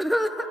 Ha ha ha!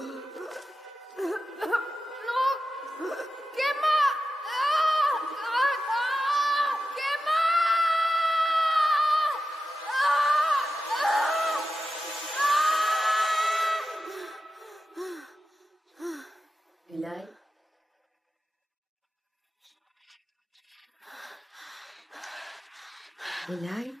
Eli.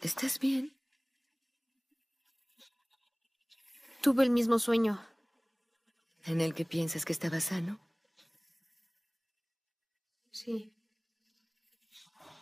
¿Estás bien? Tuve el mismo sueño. ¿En el que piensas que estaba sano? Sí.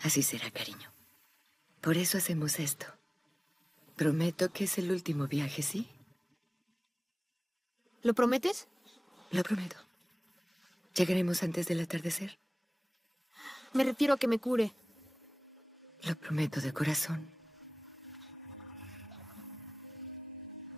Así será, cariño. Por eso hacemos esto. Prometo que es el último viaje, ¿sí? ¿Lo prometes? Lo prometo. Llegaremos antes del atardecer. Me refiero a que me cure. Lo prometo de corazón.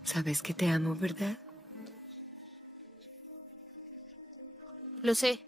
Sabes que te amo, ¿verdad? Lo sé.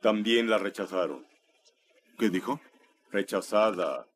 También la rechazaron. ¿Qué dijo? Rechazada.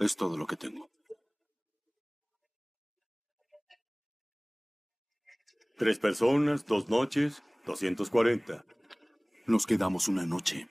Es todo lo que tengo. Tres personas, dos noches, 240. Nos quedamos una noche.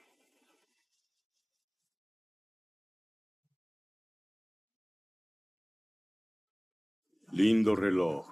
Lindo reloj.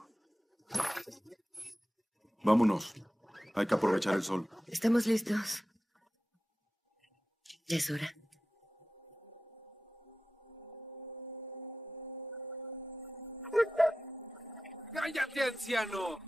Vámonos. Hay que aprovechar el sol. Estamos listos. Ya es hora. ¡Cállate, anciano!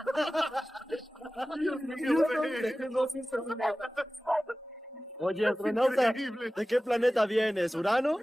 Oye, astronauta, ¿de qué planeta vienes? ¿Urano?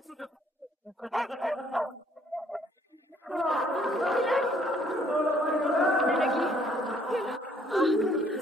Ven aquí.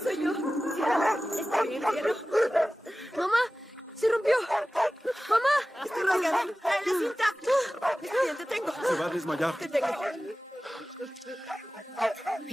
Soy yo. Está bien, cielo. ¡Mamá! ¡Se rompió! ¡Mamá! Está rasgada. Él es intacto. Está bien, te tengo. Se va a desmayar. Te tengo.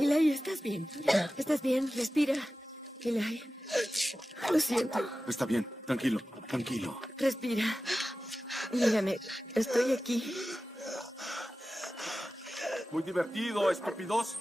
Eli, ¿estás bien? ¿Estás bien? Respira. Eli. Lo siento. Está bien. Tranquilo. Tranquilo. Respira. Mírame. Estoy aquí. Muy divertido, estúpidos.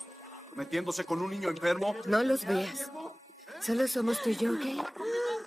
Metiéndose con un niño enfermo. No los veas. Solo somos tú y yo, ¿ok?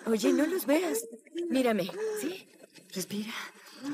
Oye, no los veas. Mírame, ¿sí? Respira.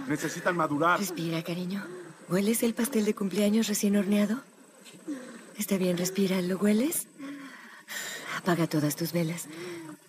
Necesitan madurar. Respira, cariño. ¿Hueles el pastel de cumpleaños recién horneado? Está bien, respira. ¿Lo hueles? Apaga todas tus velas.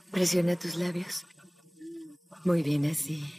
Presiona tus labios. Muy bien, así.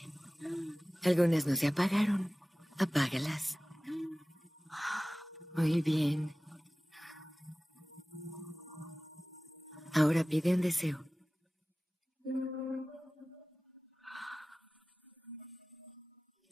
Algunas no se apagaron. Apágalas. Muy bien. Ahora pide un deseo.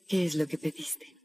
¿Qué es lo que pediste?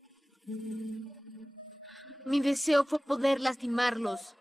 Mi deseo fue poder lastimarlos.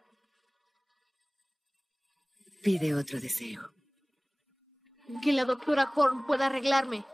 Pide otro deseo. Que la doctora Horn pueda arreglarme.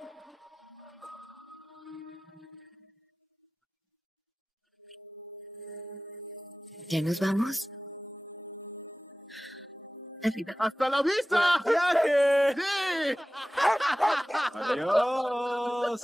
¿Ya nos vamos? Arriba. ¡Hasta la vista! ¡Viaje! ¡Sí! ¡Adiós!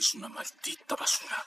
Es una maldita basura.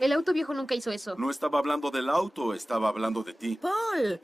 El auto viejo nunca hizo eso. No estaba hablando del auto, estaba hablando de ti. Paul.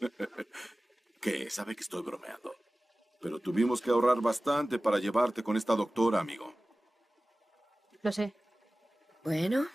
¿Qué? Sabe que estoy bromeando. Pero tuvimos que ahorrar bastante para llevarte con esta doctora, amigo. Lo sé. Bueno,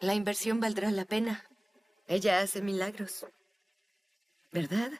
la inversión valdrá la pena. Ella hace milagros. ¿Verdad?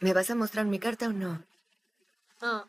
¿Me vas a mostrar mi carta o no? Ah.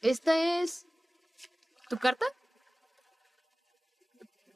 ¿Esta es tu carta?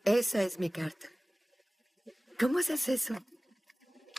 Esa es mi carta. ¿Cómo haces eso?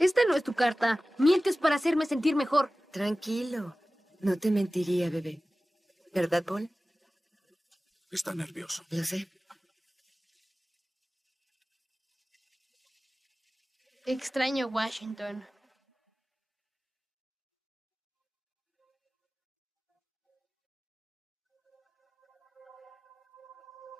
Esta no es tu carta. Mientes para hacerme sentir mejor. Tranquilo. No te mentiría, bebé. ¿Verdad, Paul? Está nervioso. Lo sé. Extraño Washington.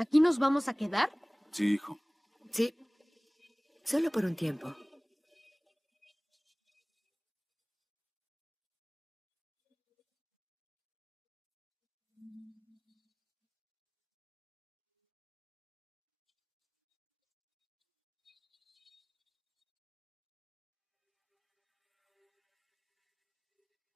¿Aquí nos vamos a quedar? Sí, hijo. Sí. Solo por un tiempo.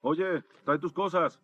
Oye, trae tus cosas.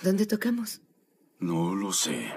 ¿Dónde tocamos? No lo sé.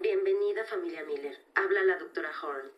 Bienvenida familia Miller. Habla la doctora Horn.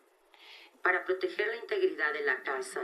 Para proteger la integridad de la casa,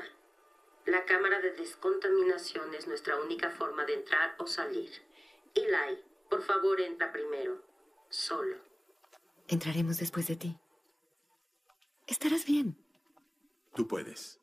la cámara de descontaminación es nuestra única forma de entrar o salir. Eli, por favor entra primero. Solo. Entraremos después de ti. Estarás bien. Tú puedes.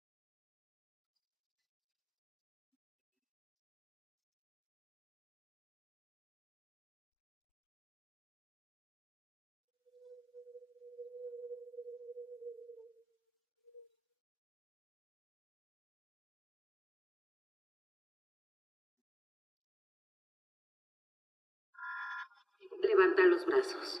Levanta los brazos.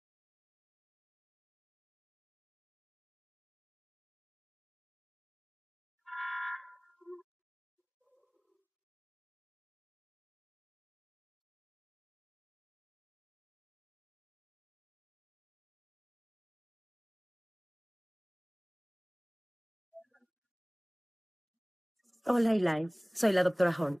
Hola, Eli. Soy la doctora Horn.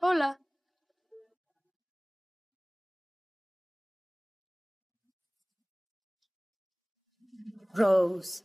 Hola. Rose.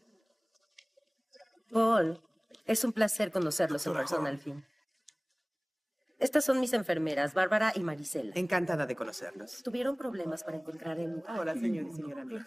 Paul. Es un placer conocerlos en persona Horn. al fin. Estas son mis enfermeras, Bárbara y Marisela. Encantada de conocerlos. Tuvieron problemas para encontrar el lugar. Ahora, señor y señora Miller,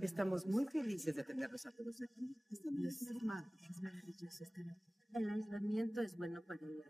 estamos muy felices de tenerlos a todos aquí. Estamos hermanos. Es maravilloso estar aquí. El aislamiento es bueno para el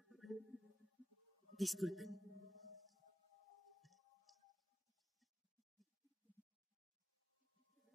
Disculpen.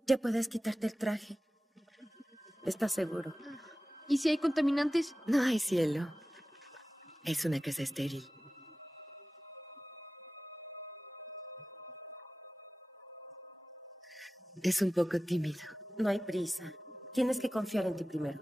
Ya puedes quitarte el traje. ¿Estás seguro? ¿Y si hay contaminantes? No hay cielo. Es una casa estéril. Es un poco tímido. No hay prisa. Tienes que confiar en ti primero.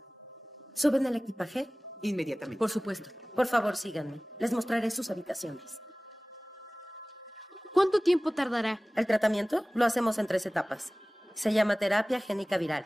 ¿Suben el equipaje? Inmediatamente. Por supuesto. Por favor, síganme. Les mostraré sus habitaciones. ¿Cuánto tiempo tardará? El tratamiento lo hacemos en tres etapas. Se llama terapia génica viral.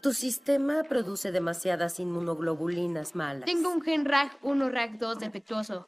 Tu sistema produce demasiadas inmunoglobulinas malas. Tengo un gen RAG1, RAG2 defectuoso.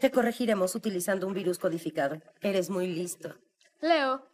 Te corregiremos utilizando un virus codificado. Eres muy listo. Leo,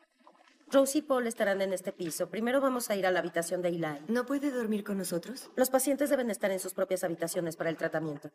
Rose y Paul estarán en este piso. Primero vamos a ir a la habitación de Eli. ¿No puede dormir con nosotros? Los pacientes deben estar en sus propias habitaciones para el tratamiento.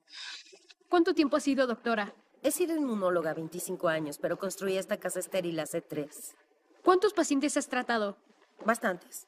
¿cuánto tiempo ha sido doctora? He sido inmunóloga 25 años, pero construí esta casa estéril hace tres. ¿Cuántos pacientes has tratado? Bastantes.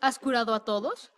¿Has curado a todos?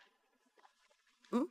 ¿Mm?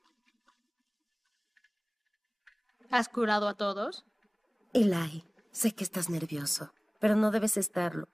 ¿Has curado a todos? Eli, sé que estás nervioso, pero no debes estarlo.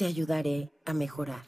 Te ayudaré a mejorar.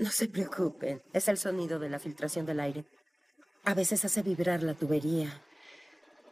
No se preocupen, es el sonido de la filtración del aire. A veces hace vibrar la tubería.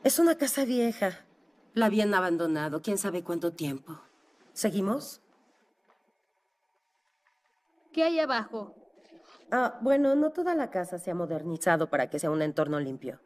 Es una casa vieja. La habían abandonado, quién sabe cuánto tiempo. ¿Seguimos? ¿Qué hay abajo? Ah, bueno, no toda la casa se ha modernizado para que sea un entorno limpio.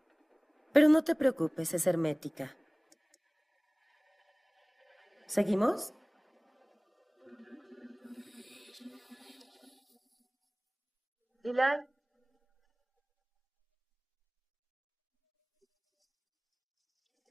Pero no te preocupes, es hermética. ¿Seguimos? Eli.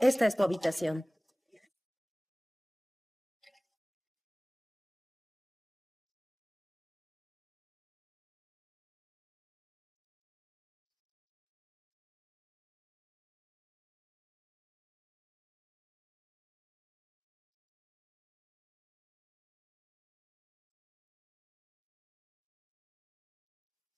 Esta es tu habitación.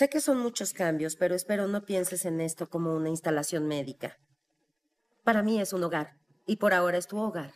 Sé que son muchos cambios, pero espero no pienses en esto como una instalación médica. Para mí es un hogar, y por ahora es tu hogar.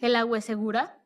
¿El agua es segura?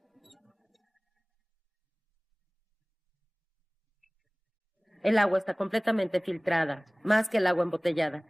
El agua está completamente filtrada, más que el agua embotellada.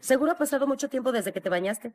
Seguro ha pasado mucho tiempo desde que te bañaste.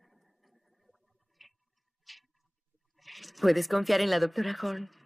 Puedes confiar en la doctora Horn.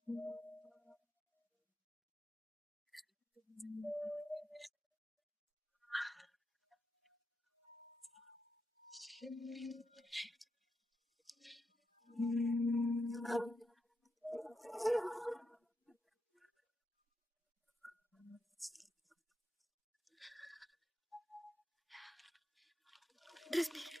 Respira.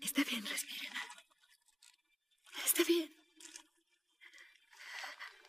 Está bien, respira. Bien.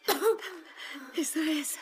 Eso es.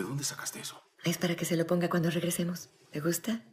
¿De dónde sacaste eso? Es para que se lo ponga cuando regresemos. ¿Te gusta?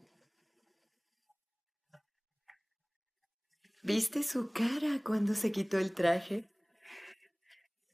¿Viste su cara cuando se quitó el traje?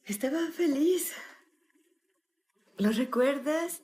Estaba feliz. ¿Lo recuerdas?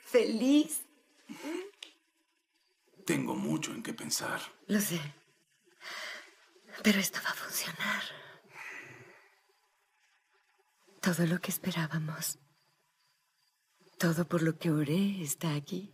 Feliz. Tengo mucho en qué pensar. Lo sé. Pero esto va a funcionar. Todo lo que esperábamos. Todo por lo que oré está aquí.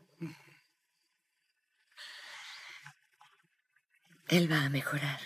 Él va a mejorar.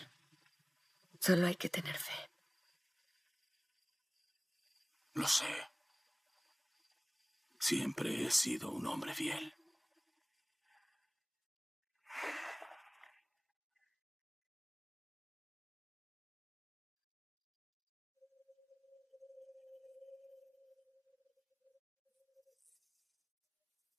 Solo hay que tener fe. Lo sé. Siempre he sido un hombre fiel.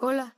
Hola.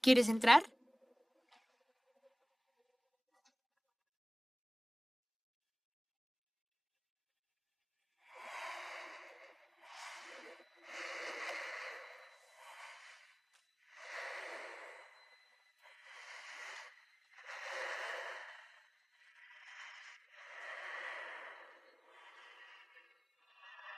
¿Quieres entrar?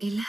Eli.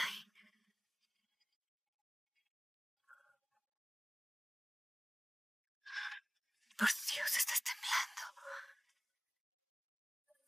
Por Dios, estás temblando.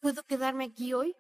¿Puedo quedarme aquí hoy?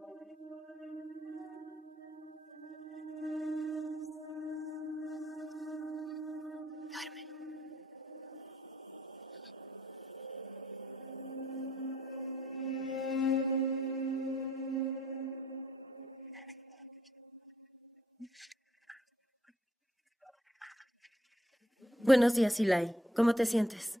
Buenos días, Eli. ¿Cómo te sientes?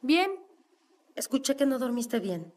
Bien. Escuché que no dormiste bien.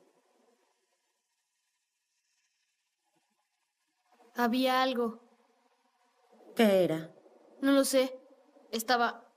Había algo. ¿Qué era? No lo sé. Estaba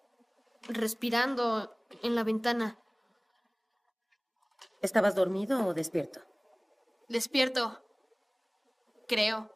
respirando en la ventana. ¿Estabas dormido o despierto? Despierto. Creo.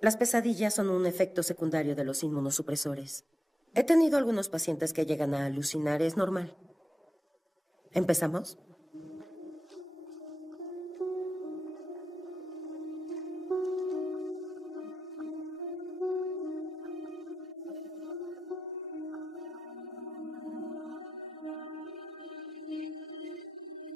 Las pesadillas son un efecto secundario de los inmunosupresores. He tenido algunos pacientes que llegan a alucinar, es normal. ¿Empezamos?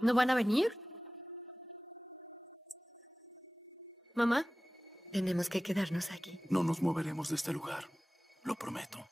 ¿No van a venir? ¿Mamá? Tenemos que quedarnos aquí. No nos moveremos de este lugar. Lo prometo.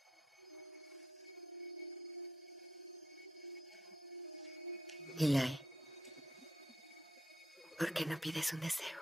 Eli. ¿Por qué no pides un deseo?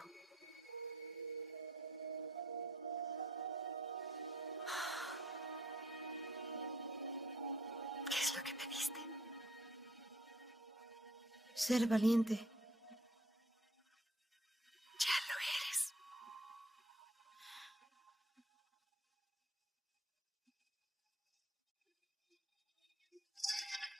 ¿Qué es lo que pediste? Ser valiente.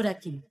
Por aquí.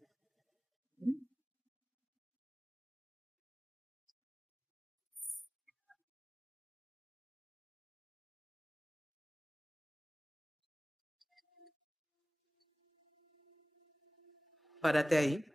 Párate ahí.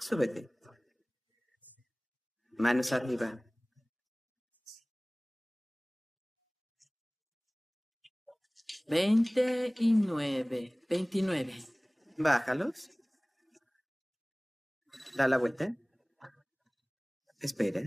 Súbete. Manos arriba. Veinte y nueve. Veintinueve. Bájalos. Da la vuelta. Espera.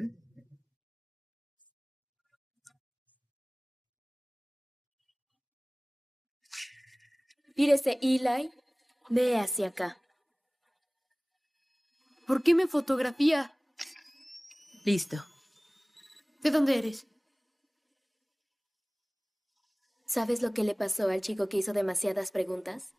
Pírese, Eli. Ve hacia acá. ¿Por qué me fotografía? Listo. ¿De dónde eres? ¿Sabes lo que le pasó al chico que hizo demasiadas preguntas?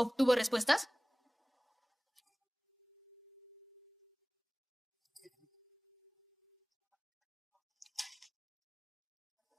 ¿Obtuvo respuestas?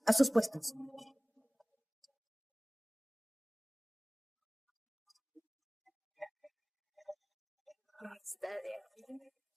A sus puestos.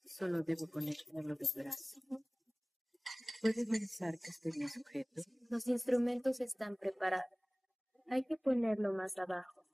Solo debo conectarlo de brazo. ¿Puedes revisar que esté bien sujeto? Los instrumentos están preparados. Hay que ponerlo más abajo.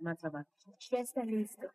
Más abajo. Ya está listo.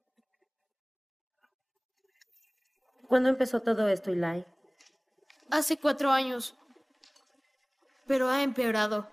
¿Cuándo empezó todo esto, Eli? Hace cuatro años. Pero ha empeorado.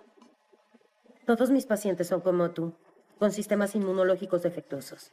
Todos mis pacientes son como tú, con sistemas inmunológicos defectuosos.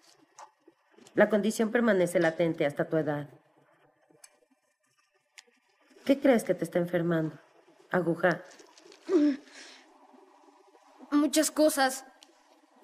La condición permanece latente hasta tu edad. ¿Qué crees que te está enfermando? Aguja. Muchas cosas.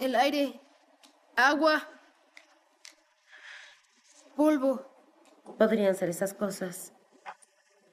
El aire, agua, polvo. Podrían ser esas cosas.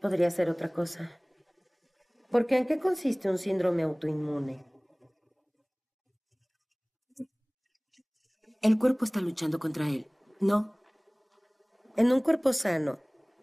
Podría ser otra cosa. Porque ¿en qué consiste un síndrome autoinmune? El cuerpo está luchando contra él. No. En un cuerpo sano,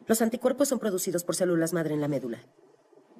los anticuerpos son producidos por células madre en la médula.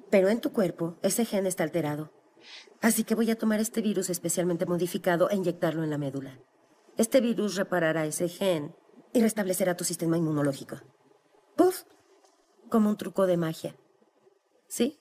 Pero en tu cuerpo, ese gen está alterado. Así que voy a tomar este virus especialmente modificado e inyectarlo en la médula. Este virus reparará ese gen y restablecerá tu sistema inmunológico. ¡Puf! Como un truco de magia. ¿Sí?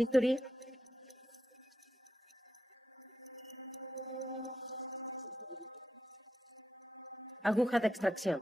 Victory. Aguja de extracción.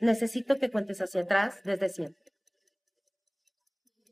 Necesito que cuentes hacia atrás desde 100.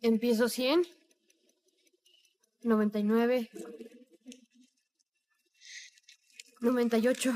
Empiezo 100. 99. 98.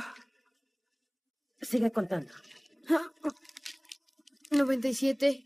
Sigue contando. 97.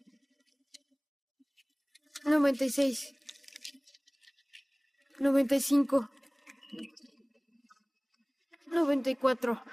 96. 95. 94.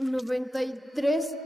93.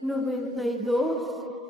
92.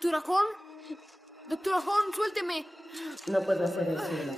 Doctora Horn. Doctora Horn, suélteme. No puedo hacer eso. Ela.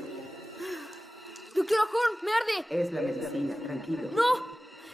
Doctora Horn, me arde. Es la medicina, tranquilo. No,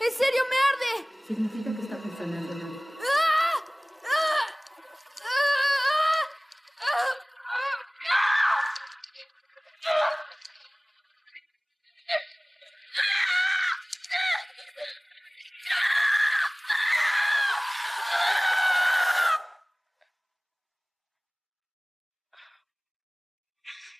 en serio, me arde. Significa que está funcionando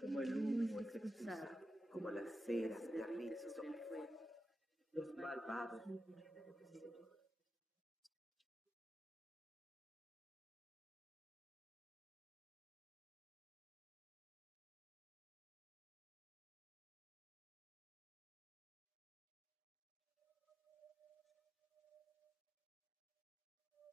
Como el humo cruzado, como las ceras de rizos sobre. Los malvados.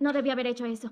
No debí haber hecho eso.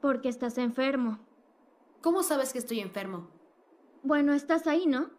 Porque estás enfermo. ¿Cómo sabes que estoy enfermo? Bueno, estás ahí, ¿no?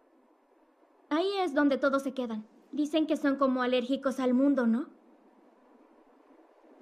Ahí es donde todos se quedan. Dicen que son como alérgicos al mundo, ¿no?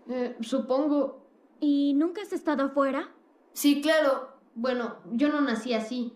Eh, supongo. ¿Y nunca has estado afuera? Sí, claro. Bueno, yo no nací así.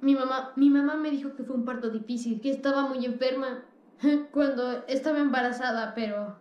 Mi mamá, mi mamá me dijo que fue un parto difícil, que estaba muy enferma cuando estaba embarazada, pero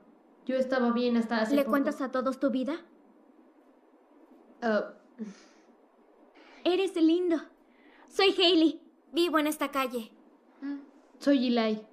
yo estaba bien hasta hace ¿Le poco. cuentas a todos tu vida? Ah, Eres lindo. Soy Hailey. Vivo en esta calle. soy Eli.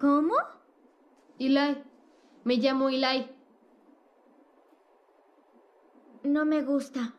¿Cómo? Eli. Me llamo Eli. No me gusta.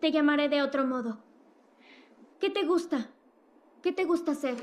Te llamaré de otro modo. ¿Qué te gusta? ¿Qué te gusta hacer?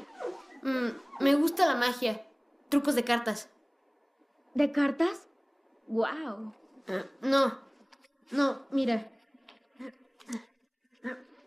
Mm, me gusta la magia. Trucos de cartas. ¿De cartas? ¡Wow! Ah, no. No, mira.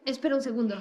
Espera un segundo.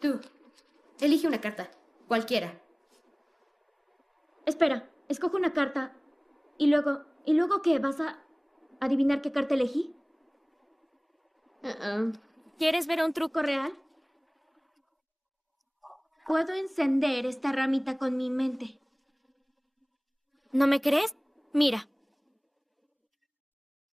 Tú. Elige una carta. Cualquiera. Espera, escojo una carta. Y luego. ¿Y luego qué? ¿Vas a adivinar qué carta elegí? ¿Quieres ver un truco real? Puedo encender esta ramita con mi mente. ¿No me crees? Mira.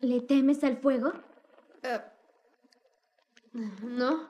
¿Le temes al fuego? Eh, no.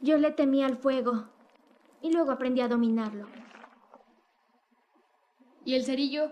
Yo le temí al fuego y luego aprendí a dominarlo. ¿Y el cerillo?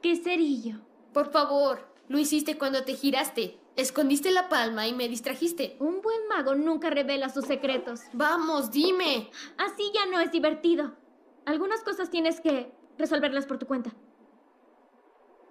¿Qué cerillo? Por favor, lo hiciste cuando te giraste. Escondiste la palma y me distrajiste. Un buen mago nunca revela sus secretos. Vamos, dime. Así ya no es divertido. Algunas cosas tienes que resolverlas por tu cuenta.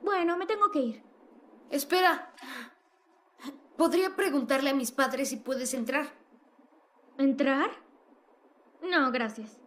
Bueno, me tengo que ir. Espera. Podría preguntarle a mis padres si puedes entrar. ¿Entrar? No, gracias.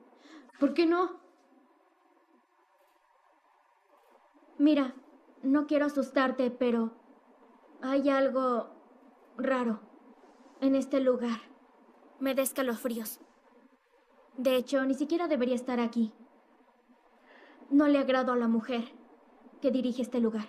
¿Por qué no? Mira, no quiero asustarte, pero hay algo raro en este lugar. Me da escalofríos. De hecho, ni siquiera debería estar aquí. No le agrado a la mujer que dirige este lugar.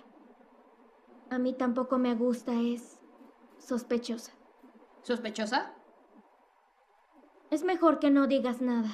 A mí tampoco me gusta, es sospechosa. ¿Sospechosa? Es mejor que no digas nada.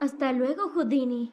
Hasta luego, Houdini.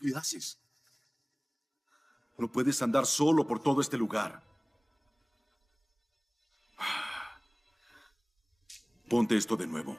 ¿Qué haces? No puedes andar solo por todo este lugar. Ponte esto de nuevo.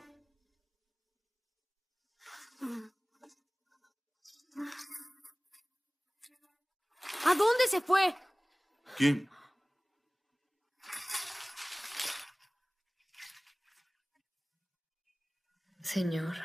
¿A dónde se fue? ¿Quién? Señor,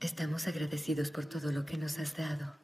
estamos agradecidos por todo lo que nos has dado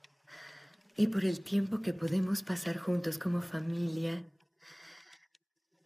y por el tiempo que podemos pasar juntos como familia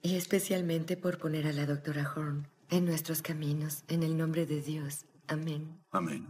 y especialmente por poner a la doctora Horn en nuestros caminos, en el nombre de Dios. Amén. Amén.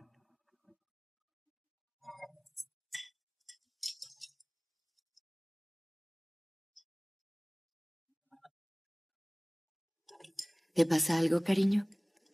¿Te pasa algo, cariño?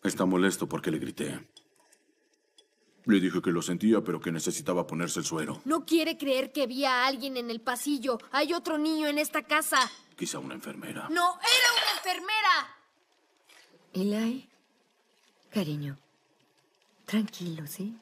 Está molesto porque le grité. Le dije que lo sentía, pero que necesitaba ponerse el suero. No quiere creer que vi a alguien en el pasillo. Hay otro niño en esta casa. Quizá una enfermera. No, era una enfermera. Eli, cariño, tranquilo, ¿sí?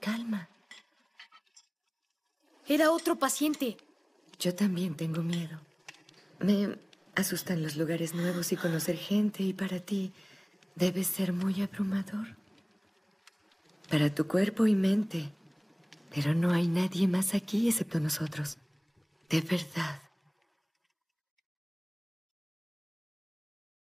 Calma. Era otro paciente. Yo también tengo miedo. Me asustan los lugares nuevos y conocer gente y para ti debe ser muy abrumador. Para tu cuerpo y mente. Pero no hay nadie más aquí excepto nosotros. De verdad.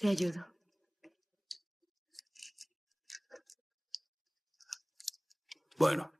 Te ayudo. Bueno.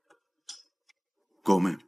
Come.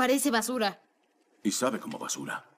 Parece basura. Y sabe como basura.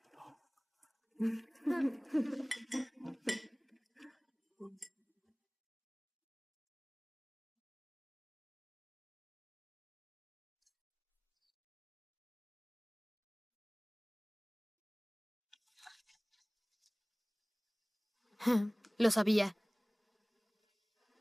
Lo sabía.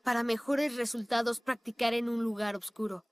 Para mejores resultados, practicar en un lugar oscuro.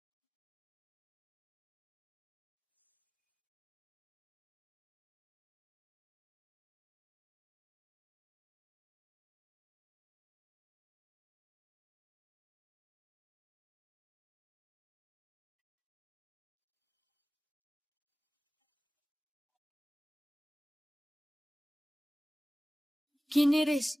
¿Quién eres?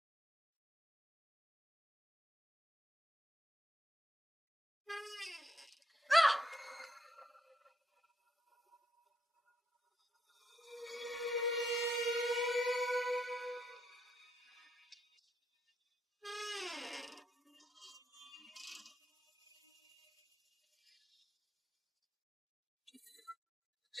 ¡Eli,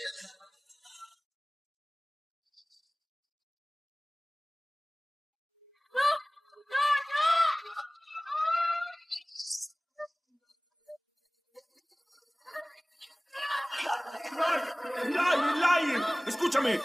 Eli! ¡Escúchame!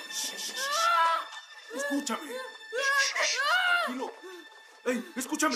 ¡Escúchame! Tranquilo. ¡Ey, escúchame!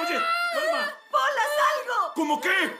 ¡Oye, calma! ¡Paul, haz algo! ¿Cómo qué?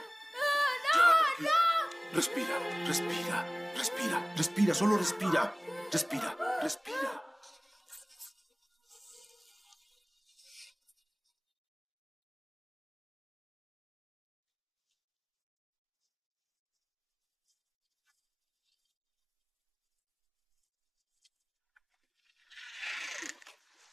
Respira, respira, respira, respira, solo respira. Respira, respira.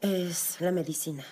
Es la medicina.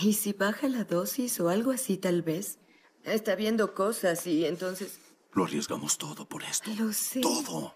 ¿Y si baja la dosis o algo así, tal vez? Está viendo cosas y entonces... Lo arriesgamos todo por esto. Lo sé. Todo.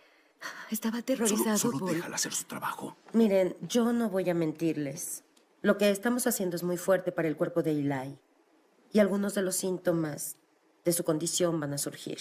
Estaba aterrorizado, Solo, solo déjala hacer su trabajo. Miren, yo no voy a mentirles. Lo que estamos haciendo es muy fuerte para el cuerpo de Eli. Y algunos de los síntomas de su condición van a surgir.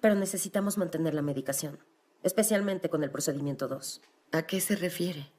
Pero necesitamos mantener la medicación, especialmente con el procedimiento 2. ¿A qué se refiere?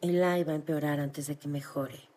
Eli va a empeorar antes de que mejore.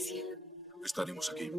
Cielo. Estaremos aquí.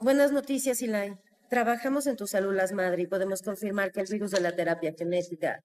Buenas noticias, Eli. Trabajamos en tus células madre y podemos confirmar que el virus de la terapia genética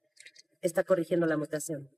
está corrigiendo la mutación.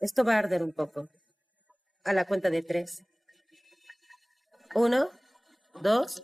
Esto va a arder un poco. A la cuenta de tres. Uno, dos.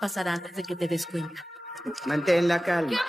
Pasará antes de que te des cuenta. Mantén la calma.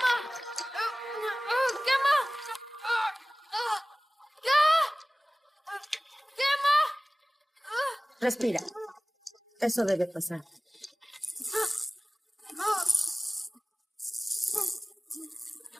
Respira. Eso debe pasar.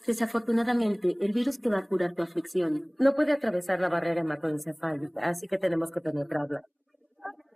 Desafortunadamente, el virus que va a curar tu aflicción No puede atravesar la barrera hematoencefálica, así que tenemos que penetrarla.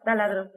Taladro.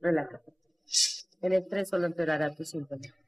Relájate. El estrés solo empeorará tus síntomas.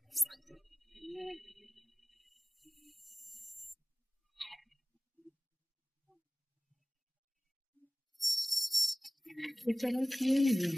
Estarás bien.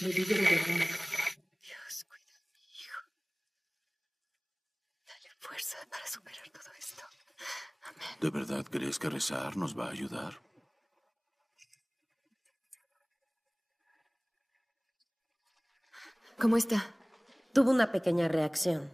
Lo digo de verdad. Dios, cuida a mi hijo. Dale fuerza para superar todo esto. ¿De verdad crees que rezar nos va a ayudar? ¿Cómo está? Tuvo una pequeña reacción.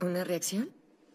¿Una reacción?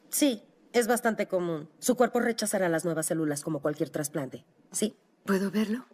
Sí, es bastante común. Su cuerpo rechazará las nuevas células como cualquier trasplante. Sí, ¿Puedo verlo?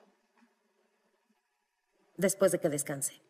Después de que descanse.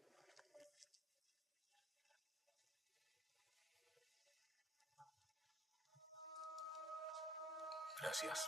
Gracias.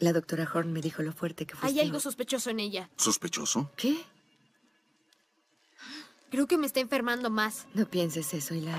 La doctora Horn me dijo lo fuerte que fuiste. Hay algo sospechoso en ella. ¿Sospechoso? ¿Qué? Creo que me está enfermando más. No pienses eso, Eli.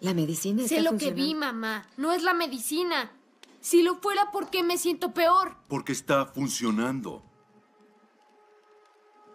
La medicina está Sé lo que vi, mamá. No es la medicina. Si lo fuera, ¿por qué me siento peor? Porque está funcionando.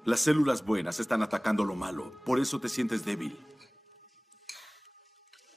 Las células buenas están atacando lo malo. Por eso te sientes débil.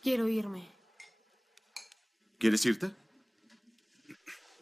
Quiero irme. ¿Quieres irte?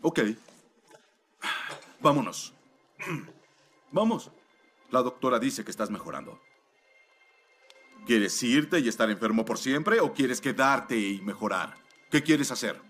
Ok. Vámonos. Vamos. La doctora dice que estás mejorando. ¿Quieres irte y estar enfermo por siempre o quieres quedarte y mejorar? ¿Qué quieres hacer?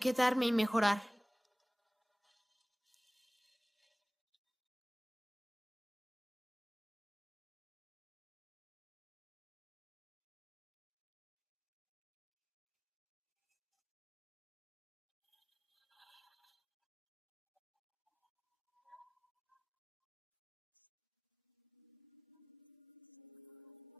Quedarme y mejorar.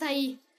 ¿Quién está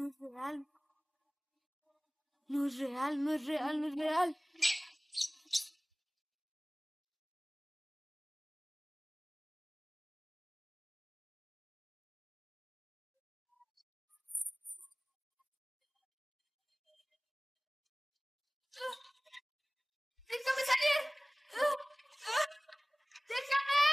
No es real. No es real, no es real, no es real.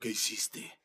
¿Qué hiciste?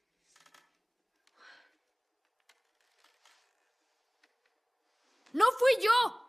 ¡No fui yo!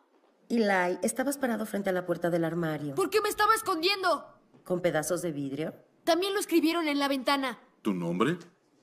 Eli, estabas parado frente a la puerta del armario. ¿Por qué me estaba escondiendo? ¿Con pedazos de vidrio? También lo escribieron en la ventana. ¿Tu nombre?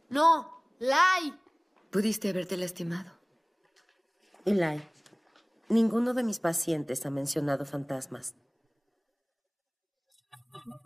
No, Lai. Pudiste haberte lastimado. Eli, ninguno de mis pacientes ha mencionado fantasmas.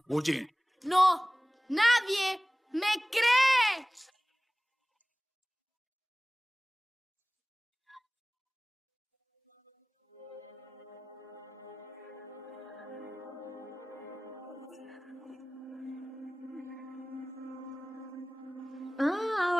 Oye, No, nadie me cree.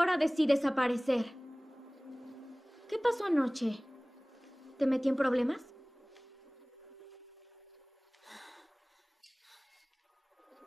Ahora decides aparecer. ¿Qué pasó anoche? ¿Te metí en problemas?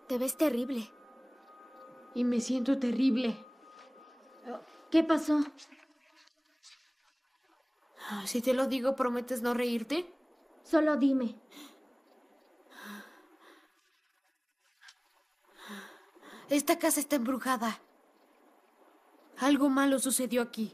Te ves terrible. Y me siento terrible. ¿Qué pasó? Si te lo digo, ¿prometes no reírte? Solo dime. Esta casa está embrujada. Algo malo sucedió aquí.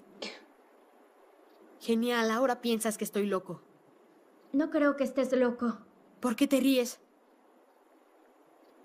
Genial, ahora piensas que estoy loco. No creo que estés loco. ¿Por qué te ríes?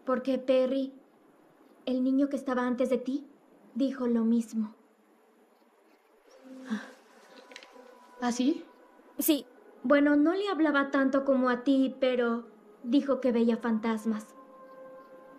Porque Perry, el niño que estaba antes de ti, dijo lo mismo. ¿Ah, sí? Sí. Bueno, no le hablaba tanto como a ti, pero dijo que veía fantasmas.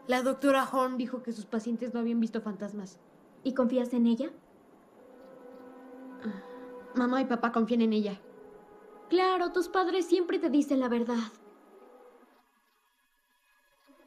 La doctora Horn dijo que sus pacientes no habían visto fantasmas. ¿Y confías en ella? Mamá y papá confían en ella. Claro, tus padres siempre te dicen la verdad.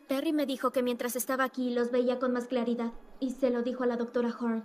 Perry me dijo que mientras estaba aquí los veía con más claridad y se lo dijo a la doctora Horn.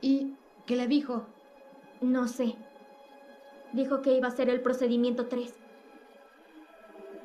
¿Y qué le dijo? No sé. Dijo que iba a hacer el procedimiento 3.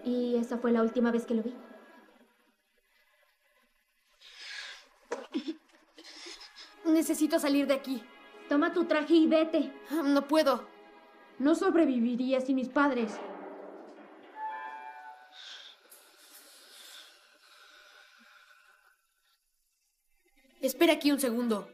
Y esa fue la última vez que lo vi. Necesito salir de aquí. Toma tu traje y vete. Ah, no puedo. No sobreviviría sin mis padres. Espera aquí un segundo.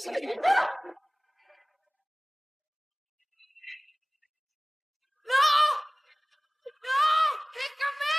¡No! ¡No! ¡Déjame!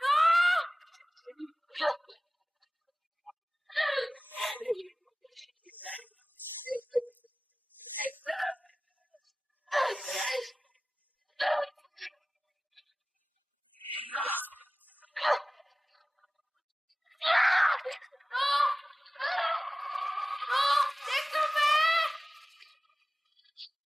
¡No! ¡No! ¡Déjame!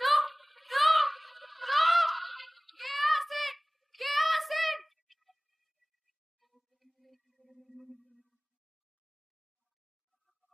¡No! ¡No! ¡No! ¿Qué hacen? ¿Qué hacen?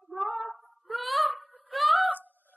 ¡No! ¡No! ¡No!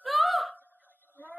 ¡No! ¡No!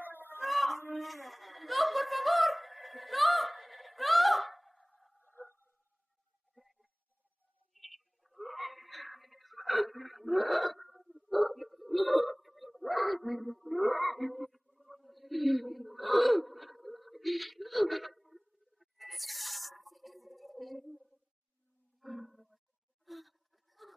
¡No, por favor! ¡No! ¡No!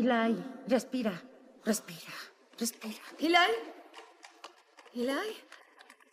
Eli, respira, respira, respira. Eli. Eli.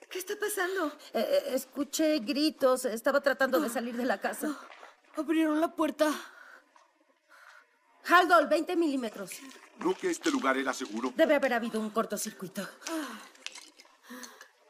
¿Qué está pasando? Eh, eh, escuché gritos, estaba tratando de salir de la casa. Abrieron la puerta. Haldol, 20 milímetros. ¿No que este lugar era seguro? Debe haber habido un cortocircuito.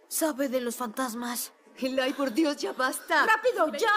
Sabe de los fantasmas. Eli, por Dios, ya basta. ¡Rápido, ya!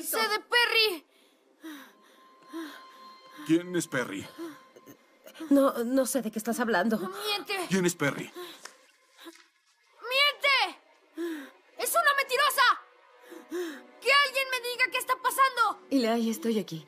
¡Sé de Perry! ¿Quién es Perry? No, no sé de qué estás hablando. ¡Miente! ¿Quién es Perry? ¡Miente! ¡Es una mentirosa! ¡Que alguien me diga qué está pasando! Eli, estoy aquí.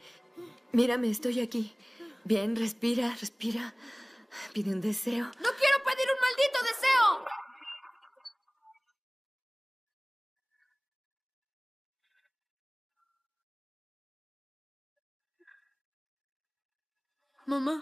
Mírame, estoy aquí. Bien, respira, respira. Pide un deseo. ¡No quiero pedir un maldito deseo! Mamá.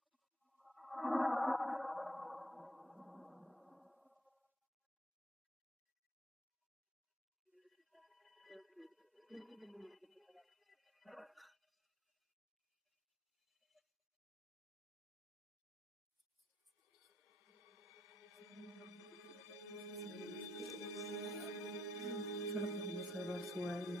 Solo podemos salvar su alma.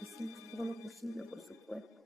Hicimos todo lo posible por su cuerpo.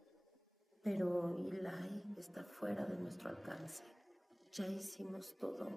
Pero Eli está fuera de nuestro alcance. Ya hicimos todo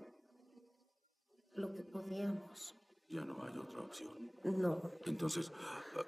lo que podíamos. Ya no hay otra opción. No, Entonces, ah,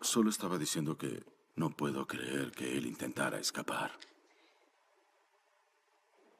solo estaba diciendo que no puedo creer que él intentara escapar.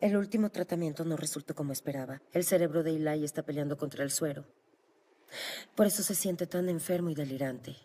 el último tratamiento no resultó como esperaba. El cerebro de Eli está peleando contra el suero. Por eso se siente tan enfermo y delirante.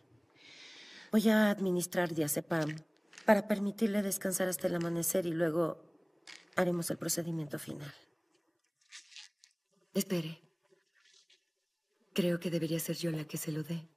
Voy a administrar diazepam para permitirle descansar hasta el amanecer y luego haremos el procedimiento final. Espere. Creo que debería ser yo la que se lo dé.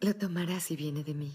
Lo tomará si viene de mí.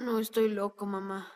No estoy loco, mamá.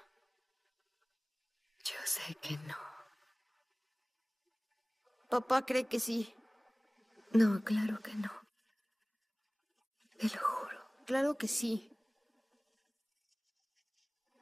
Yo sé que no. Papá cree que sí. No, claro que no. Te lo juro. Claro que sí.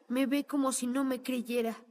Me ve como si no me creyera.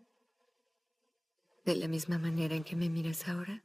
De la misma manera en que me miras ahora.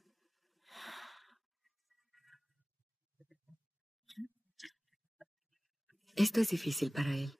Esto es difícil para él.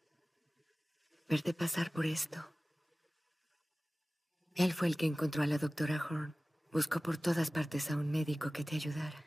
Verte pasar por esto. Él fue el que encontró a la doctora Horn. Buscó por todas partes a un médico que te ayudara.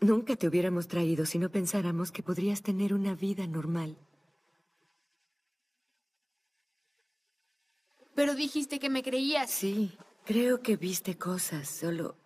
Nunca te hubiéramos traído si no pensáramos que podrías tener una vida normal. Pero dijiste que me creías. Sí, creo que viste cosas, solo...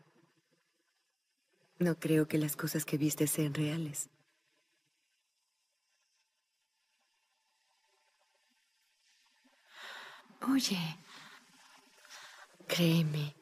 No creo que las cosas que viste sean reales. Oye, créeme.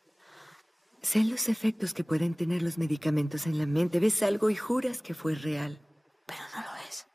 Sé los efectos que pueden tener los medicamentos en la mente. Ves algo y juras que fue real. Pero no lo es.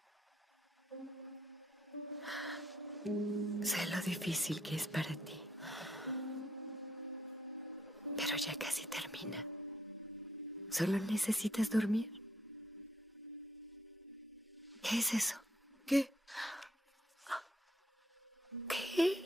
Sé lo difícil que es para ti. Pero ya casi termina. Solo necesitas dormir. ¿Qué es eso? ¿Qué? ¿Qué?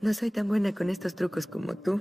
No soy tan buena con estos trucos como tú.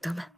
Toma.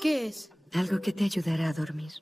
¿Qué es? Algo que te ayudará a dormir.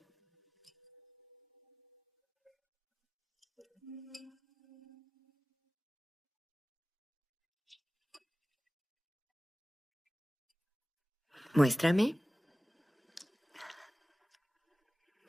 Muéstrame.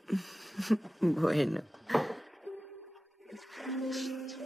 Bueno.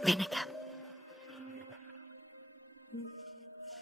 Ven acá.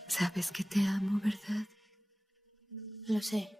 Sabes que te amo, ¿verdad? Lo sé.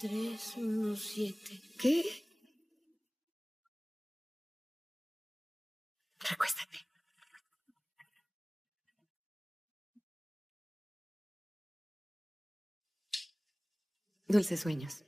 Tres, uno, siete. ¿Qué? Recuéstate. Dulces sueños.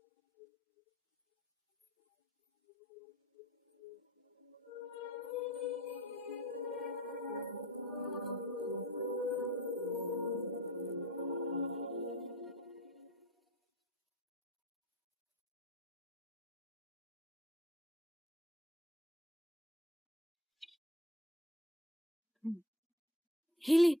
Hilly.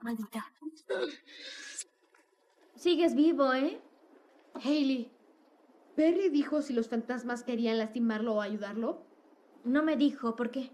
Maldita. Sigues vivo, ¿eh? Hailey, ¿Perry dijo si los fantasmas querían lastimarlo o ayudarlo? No me dijo, ¿por qué?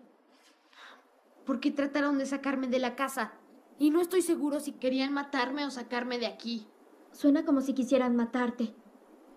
Porque trataron de sacarme de la casa. Y no estoy seguro si querían matarme o sacarme de aquí. Suena como si quisieran matarte.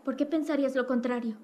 ¿Por qué pensarías lo contrario?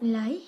¿Lai?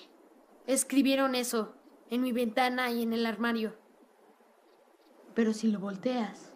Escribieron eso en mi ventana y en el armario. Pero si lo volteas.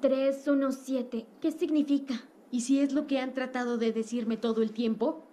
317. ¿Qué significa? ¿Y si es lo que han tratado de decirme todo el tiempo?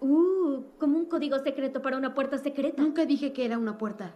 Uh, como un código secreto para una puerta secreta. Nunca dije que era una puerta.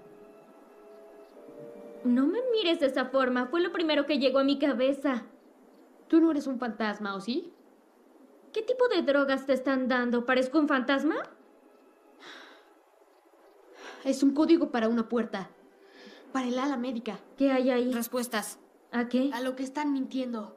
No me mires de esa forma. Fue lo primero que llegó a mi cabeza. Tú no eres un fantasma, ¿o sí? ¿Qué tipo de drogas te están dando? ¿Parezco un fantasma? Es un código para una puerta. Para el ala médica. ¿Qué hay ahí? Respuestas. ¿A qué? A lo que están mintiendo.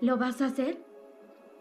¿Lo vas a hacer?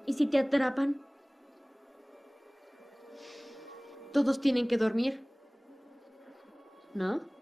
¿Y si te atrapan? Todos tienen que dormir. ¿No?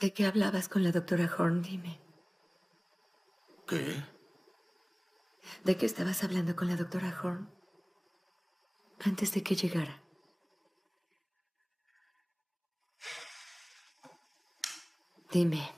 ¿De qué hablabas con la doctora Horn? Dime. ¿Qué? ¿De qué estabas hablando con la doctora Horn? Antes de que llegara. Dime.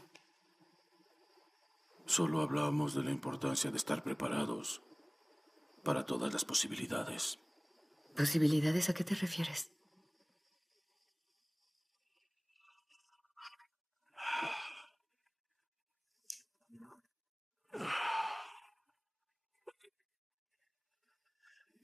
Solo hablábamos de la importancia de estar preparados para todas las posibilidades. ¿Posibilidades a qué te refieres?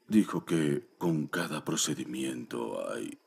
Dijo que con cada procedimiento hay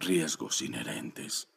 riesgos inherentes.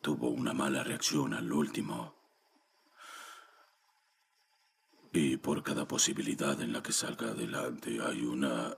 Tuvo una mala reacción al último. Y por cada posibilidad en la que salga adelante hay una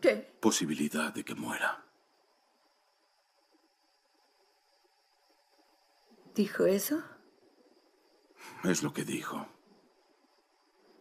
¿Qué? posibilidad de que muera. ¿Dijo eso? Es lo que dijo.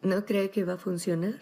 ¿No cree que va a funcionar?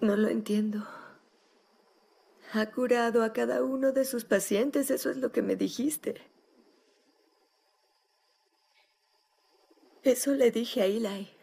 No lo entiendo. Ha curado a cada uno de sus pacientes, eso es lo que me dijiste. Eso le dije a Eli.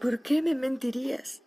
¿Por qué me mentirías?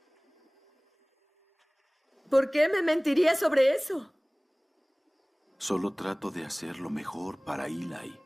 ¿Por qué me mentirías sobre eso? Solo trato de hacer lo mejor para Eli.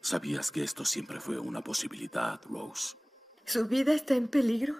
Sabías que esto siempre fue una posibilidad, Rose. ¿Su vida está en peligro?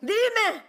¡Dime!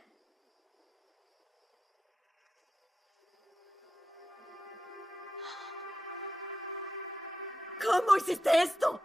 ¿Cómo hiciste esto?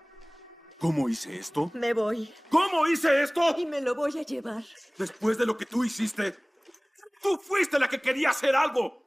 ¿Cómo hice esto? Me voy. ¿Cómo hice esto? Y me lo voy a llevar. Después de lo que tú hiciste, tú fuiste la que quería hacer algo.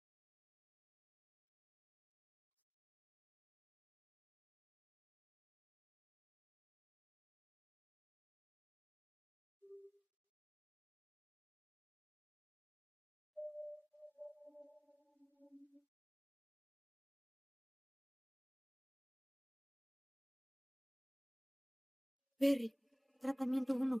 Perry, tratamiento 1.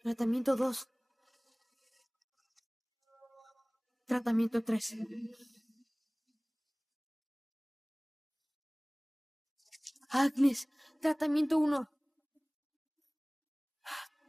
Tratamiento 2. Tratamiento 3. Agnes, tratamiento 1.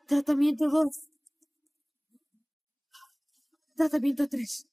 Tratamiento 2. Tratamiento 3.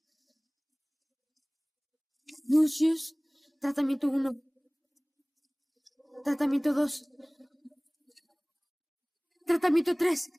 Lucius, tratamiento 1. Tratamiento 2. Tratamiento 3.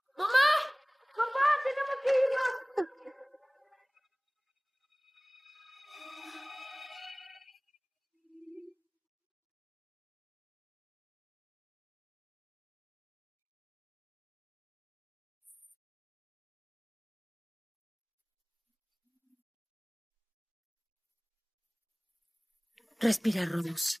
Respira, Rose.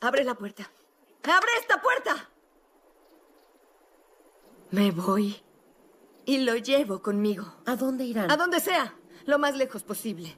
Abre la puerta. ¡Abre esta puerta! Me voy. Y lo llevo conmigo. ¿A dónde irán? A donde sea. Lo más lejos posible.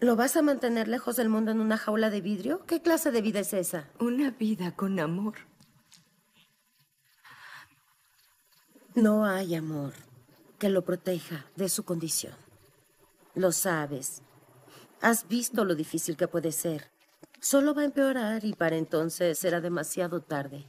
¿Lo vas a mantener lejos del mundo en una jaula de vidrio? ¿Qué clase de vida es esa? Una vida con amor. No hay amor que lo proteja de su condición. Lo sabes. Has visto lo difícil que puede ser. Solo va a empeorar y para entonces será demasiado tarde.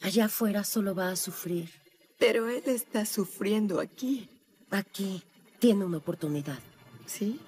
Allá afuera solo va a sufrir. Pero él está sufriendo aquí. Aquí tiene una oportunidad. ¿Sí?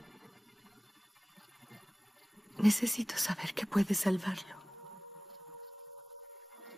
Necesito saber que puede salvarlo.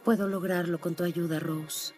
Puedo lograrlo con tu ayuda, Rose.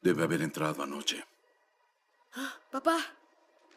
Debe haber entrado anoche. Papá,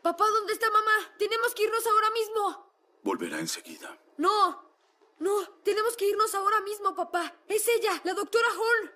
papá, ¿dónde está mamá? Tenemos que irnos ahora mismo. Volverá enseguida. No, no, tenemos que irnos ahora mismo, papá. Es ella, la doctora Horn.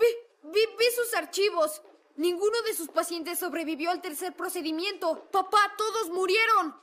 Vi, vi, vi sus archivos. Ninguno de sus pacientes sobrevivió al tercer procedimiento. Papá, todos murieron.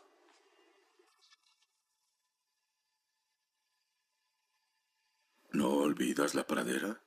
¿No olvidas la pradera?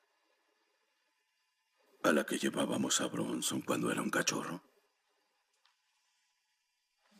A la que llevábamos a Bronson cuando era un cachorro.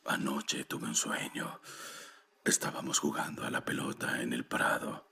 Anoche tuve un sueño. Estábamos jugando a la pelota en el prado.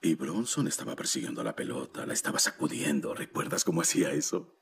Y Bronson estaba persiguiendo la pelota, la estaba sacudiendo. ¿Recuerdas cómo hacía eso?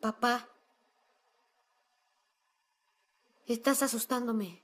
Papá. Estás asustándome.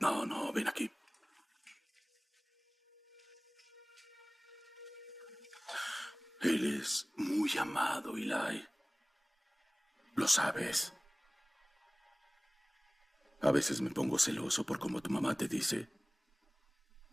No, no, ven aquí. Él es muy amado, Eli. Lo sabes. A veces me pongo celoso por cómo tu mamá te dice,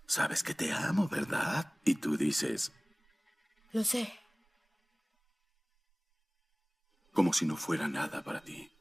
sabes que te amo, ¿verdad? Y tú dices, Lo sé. como si no fuera nada para ti.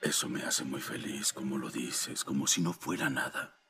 Eso me hace muy feliz, como lo dices, como si no fuera nada.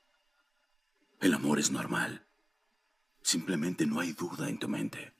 El amor es normal. Simplemente no hay duda en tu mente.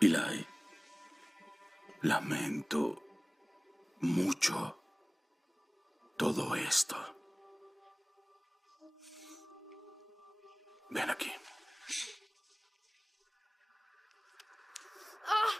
Eli, lamento mucho todo esto. Ven aquí. ¡Ah!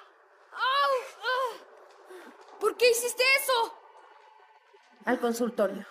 ¡Ah! ¿Por qué hiciste eso? Al consultorio.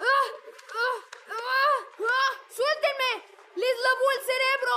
¡Ah! ¡Ah! ¡Ah! ¡Ah! ¡Suéltenme! ¡Les lavó el cerebro!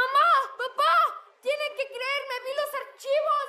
¡Mamá! ¡Papá! ¡Tienen que creerme! ¡Vi los archivos!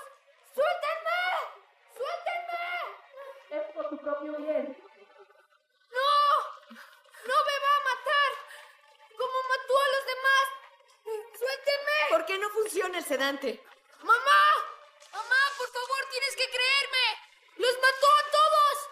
¡Suéltenme! ¡Suéltenme! Es por tu propio bien. ¡No! ¡No me va a matar! ¡Como mató a los demás! ¡Suéltenme! ¿Por qué no funciona el sedante? ¡Mamá! ¡Mamá, por favor, tienes que creerme! ¡Los mató a todos!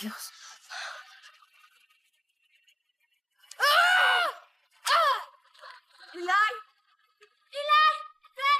Dios. ¡Ah! ¡Ah! ¡Eli! ¡Eli! ¿Qué?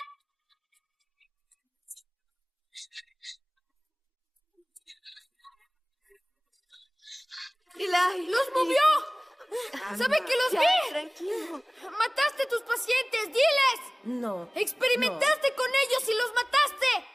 ¡Eli! ¡Los movió! ¿Saben que los Ya, vi? Tranquilo. ¡Mataste a tus pacientes! ¡Diles! No. ¡Experimentaste con ellos y los mataste!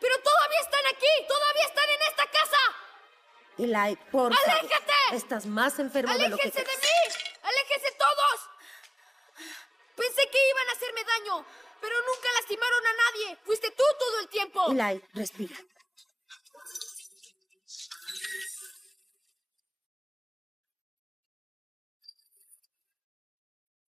¡Pero todavía están aquí! ¡Todavía están en esta casa! Favor. ¡Aléjate! Estás más enfermo de lo que ¡Aléjense de mí! ¡Aléjense todos! Pensé que iban a hacerme daño, pero nunca lastimaron a nadie. Fuiste tú todo el tiempo. Eli, respira.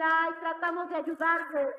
Eli, tratamos de ayudarte.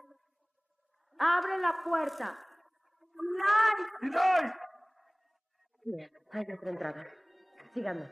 Abre la puerta. Eli. Bien, hay otra entrada. Síganme.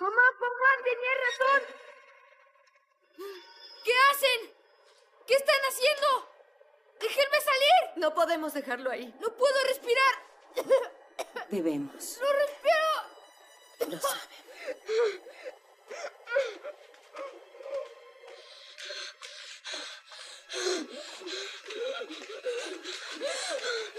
Mamá, papá, tenía razón. ¿Qué hacen? ¿Qué están haciendo? ¡Déjenme salir! No podemos dejarlo ahí. No puedo respirar. Debemos. No respiro. Lo saben.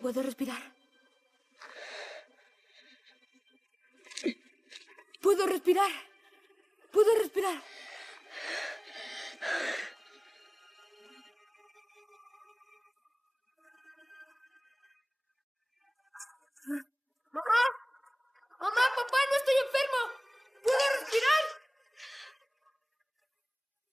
Puedo respirar.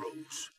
Rose.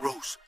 Rose.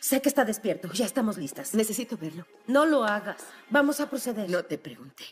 Sé que está despierto. Ya estamos listas. Necesito verlo. No lo hagas. Vamos a proceder. No te pregunté.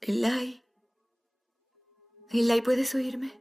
Eli. Eli, ¿puedes oírme?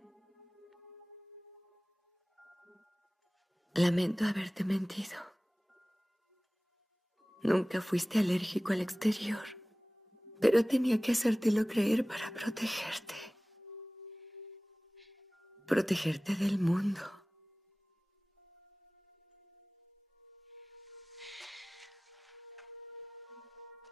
Lamento haberte mentido. Nunca fuiste alérgico al exterior, pero tenía que hacértelo creer para protegerte. Protegerte del mundo.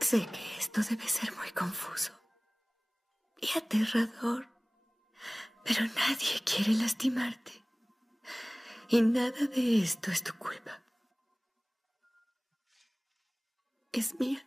Sé que esto debe ser muy confuso y aterrador, pero nadie quiere lastimarte. Y nada de esto es tu culpa. Es mía.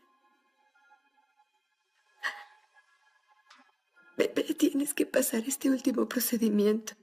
Bebé, tienes que pasar este último procedimiento.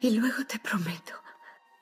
Y luego te prometo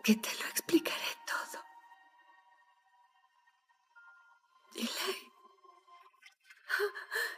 que te lo explicaré todo. Eli.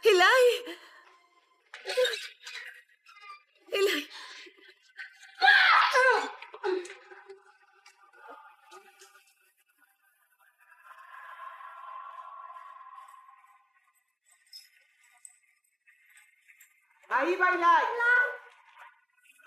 Eli. Eli. Ahí va Eli.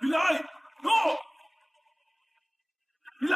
¡Eli! ¡No! ¡Eli!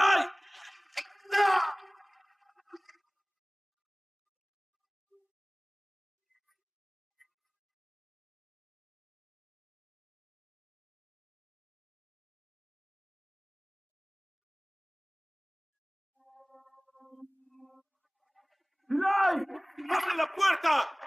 ¡Eli! ¡Abre la puerta!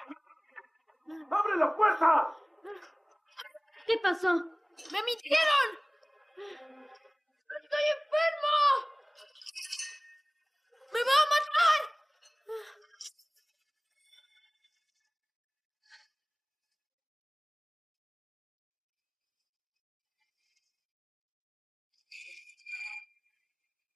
¡Abre la puerta! ¿Qué pasó? ¡Me mintieron! ¡Estoy enfermo! ¡Me va a matar!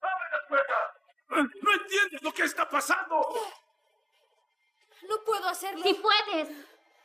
¡Abre la puerta! ¡No entiendes lo que está pasando! No puedo hacerlo. Sí puedes.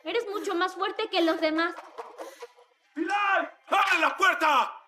Eres mucho más fuerte que los demás. ¡Eli! ¡Abre la puerta!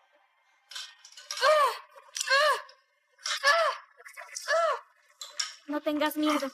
No tengas miedo.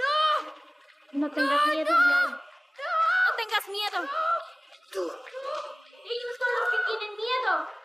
¡No! No tengas ¡No, miedo, no! ¡No! No tengas miedo. Ellos son los que tienen miedo.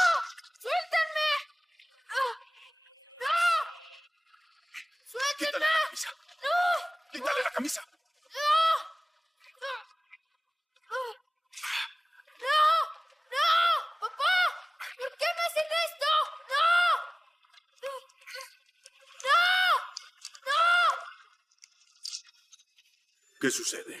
¿Qué sucede?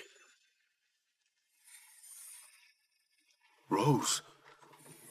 Rose,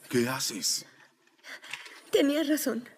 ¿qué haces? Tenía razón.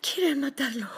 Quieren matarlo.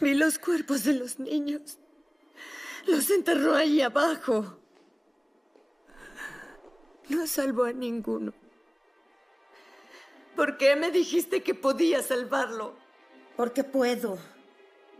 Vi los cuerpos de los niños. Los enterró ahí abajo. No salvó a ninguno. ¿Por qué me dijiste que podía salvarlo? Porque puedo.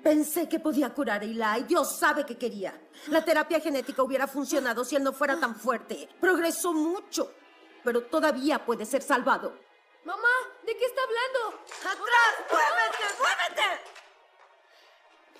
Pensé que podía curar a Eli. Dios sabe que quería. La terapia genética hubiera funcionado si él no fuera tan fuerte. Progresó mucho, pero todavía puede ser salvado. Mamá, ¿de qué está hablando? ¡Atrás! ¡Muévete! ¡Muévete!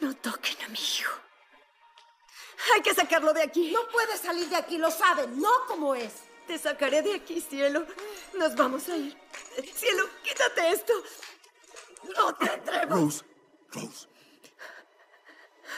No toquen a mi hijo. Hay que sacarlo de aquí. No puede salir de aquí, lo saben, no como es. Te sacaré de aquí, cielo. Nos vamos a ir. Cielo, quítate esto. No te atrevas. Rose, Rose.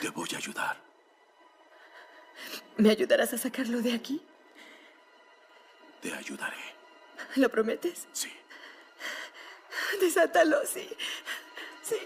Te voy a ayudar. ¿Me ayudarás a sacarlo de aquí? Te ayudaré. ¿Lo prometes? Sí. Desátalo, sí. Sí.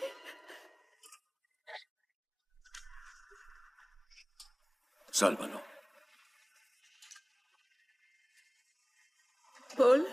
Sálvalo. Paul.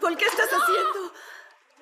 Paul, ¿qué estás haciendo?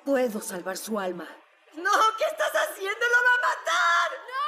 Puedo salvar su alma. No, ¿qué estás haciendo? ¡Lo va a matar! ¡No!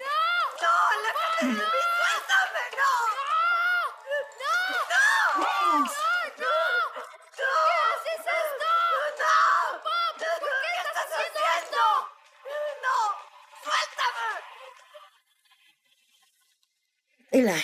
¡No! ¡No! ¡Aléjate de mí! ¡Suéltame! ¡No! ¡No! ¡No! ¡No! ¡No! ¿Qué haces esto? ¡No! Papá, ¿por qué estás haciendo esto? ¡No! ¡Suéltame! Eli,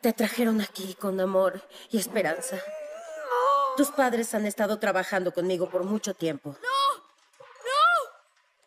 te trajeron aquí con amor y esperanza. Tus padres han estado trabajando conmigo por mucho tiempo. ¡No! ¡No!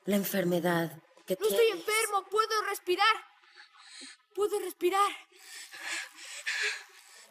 La enfermedad que No tienes. estoy puedo respirar. Puedo respirar.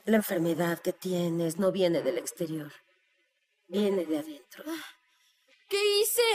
La enfermedad que tienes no viene del exterior. Viene de adentro. ¿Qué hice?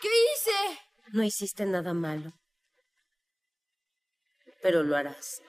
¿Qué hice? No hiciste nada malo. Pero lo harás.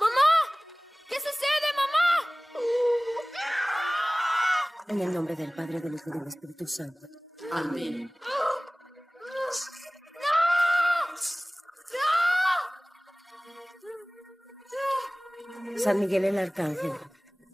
¡Mamá! ¿Qué sucede, mamá? En el nombre del Padre, del Hijo y del Espíritu Santo. Amén. San Miguel el Arcángel,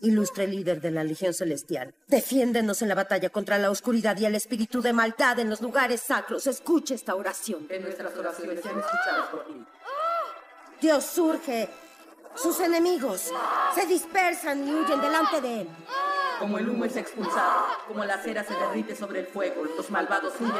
ilustre líder de la Legión Celestial, defiéndenos en la batalla contra la oscuridad y el espíritu de maldad en los lugares sacros. Escuche esta oración. Que nuestras oraciones sean escuchadas por ti. Dios surge. Sus enemigos se dispersan y huyen delante de él. Como el humo es expulsado, como la cera se derrite sobre el fuego, los malvados huyen.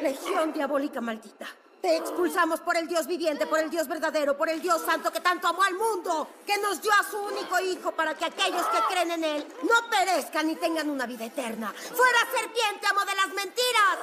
Legión diabólica maldita. Te expulsamos por el Dios viviente, por el Dios verdadero, por el Dios santo que tanto amó al mundo, que nos dio a su único hijo para que aquellos que creen en él no perezcan y tengan una vida eterna. ¡Fuera serpiente, amo de las mentiras!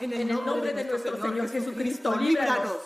En el nombre de nuestro Señor Jesucristo, líbranos.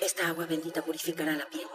Esta agua bendita purificará la piel.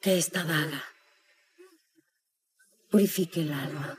Que esta daga purifique el alma.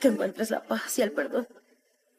Que encuentres la paz y el perdón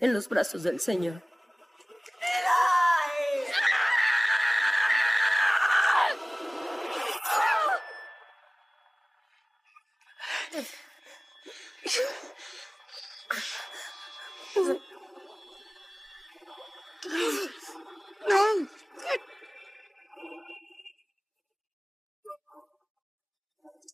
en los brazos del Señor.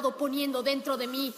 Estado poniendo dentro de mí?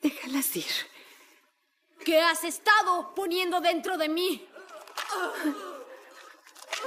Déjalas ir. ¿Qué has estado poniendo dentro de mí?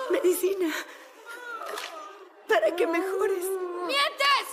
Medicina. Para que mejores. ¡Mientes!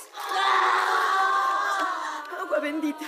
Agua bendita.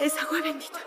Es agua bendita.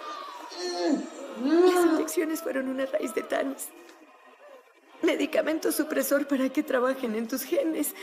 Las inyecciones fueron una raíz de Thanos. Medicamento supresor para que trabajen en tus genes.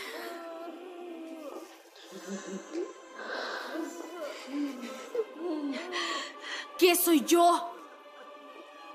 ¿Qué soy yo?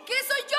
¿Qué soy yo?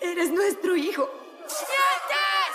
Eres nuestro hijo. ¡Mientes!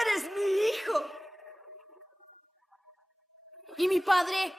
Eres mi hijo. ¿Y mi padre?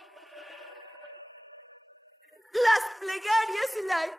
Las plegarias, Eli,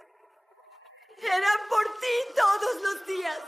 eran por ti todos los días.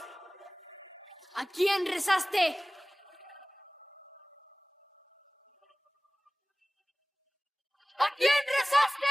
¿A quién rezaste? ¿A quién rezaste?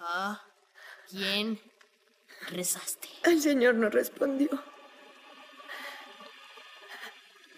¿A quién El Señor no respondió.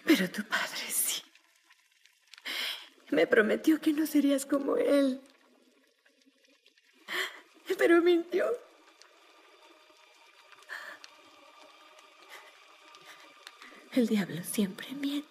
Pero tu padre sí. Me prometió que no serías como él. Pero mintió. El diablo siempre miente.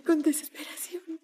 Con desesperación.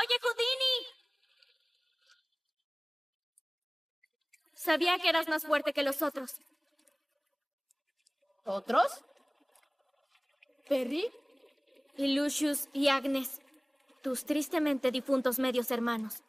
Oye, Houdini. Sabía que eras más fuerte que los otros. ¿Otros? ¿Perry? Y Lucius y Agnes, tus tristemente difuntos medios hermanos.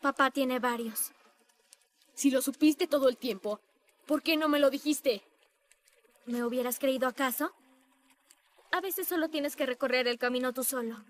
Papá tiene varios. Si lo supiste todo el tiempo, ¿por qué no me lo dijiste? ¿Me hubieras creído acaso? A veces solo tienes que recorrer el camino tú solo.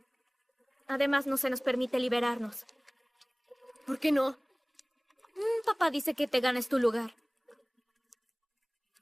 Además, no se nos permite liberarnos. ¿Por qué no? Mm, papá dice que te ganes tu lugar.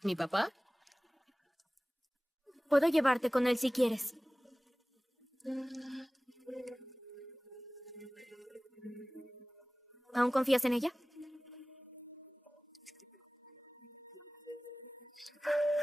¿Mi papá? Puedo llevarte con él si quieres. ¿Aún confías en ella?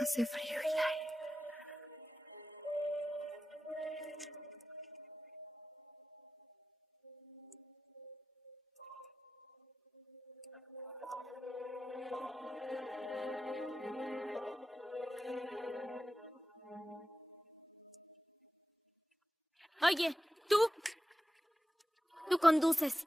Hace frío, Eli. Oye, tú. Tú conduces.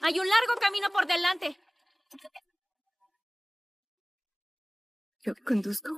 Hay un largo camino por delante. Yo conduzco.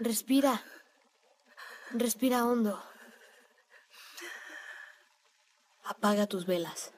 Respira. Respira hondo. Apaga tus velas.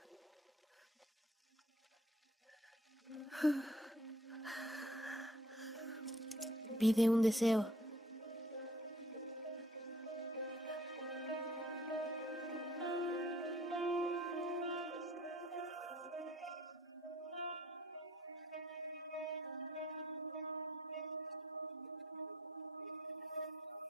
Pide un deseo.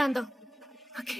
Okay. Thank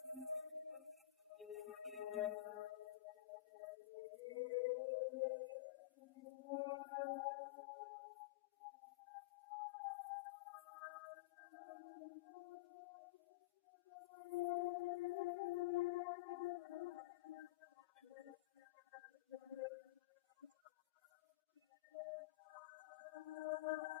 you.